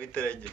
Bitarajya.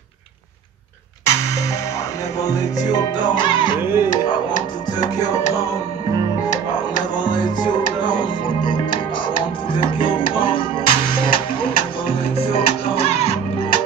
I'll never let you down. I want to take you home. I'll never let you down. I want to take you home. I'll never let you down.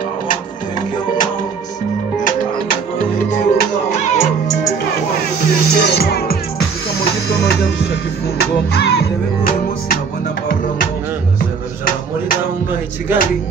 I want to take you home. I'll never let you down. I want to take you home. Njya gushaka ifunguro ndebe uyu munsi nabona amarongo ndajebeja muri gahunda i Kigali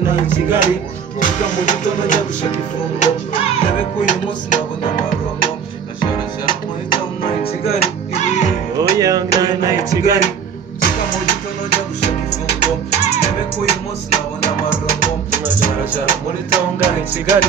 nayo nayo i Kigali. Reka mu gitondo njya gushaka ifunguro. Ndebe ko uyu munsi nabona amarongo ndajarajara muri gahunda i Kigali. Oya nayo nayo Kigali. Reka mu gitondo njya gushaka ifunguro. Ndebe ko uyu munsi nabona amarongo ndajarajara muri gahunda i Kigali.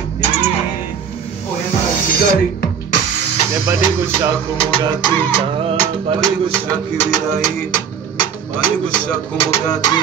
Oya nayo Kigali. Bari gushaka umugati bari gushaka ibirayi. Bari gushaka umugati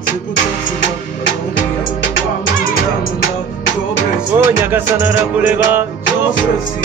wanze gutozwa baramubwira wamwiranga jobesi Oh nyagasana arakureba jobesi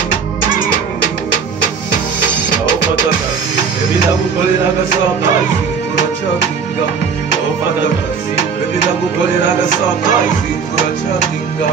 aho ufata akazi bebi ndagukorera agasakazi turacakinga aho ufata akazi bebi ndagukorera agasakazi turacakinga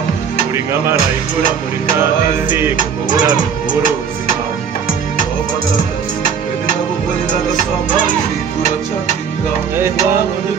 uri nka marayika uramurika isi kumubura rukura ubuzima aho ufata akazi bebi ndagukorera agasakazi turacakinga wangu dukangura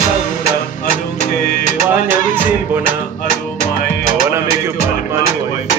aduke wanyagukimbona adumaye I wanna make you bad money wife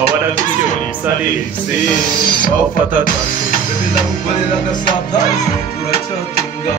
I wanna kiss you lips and lips aho ufata akazi bebi ndagukorera agasakazi turacakinga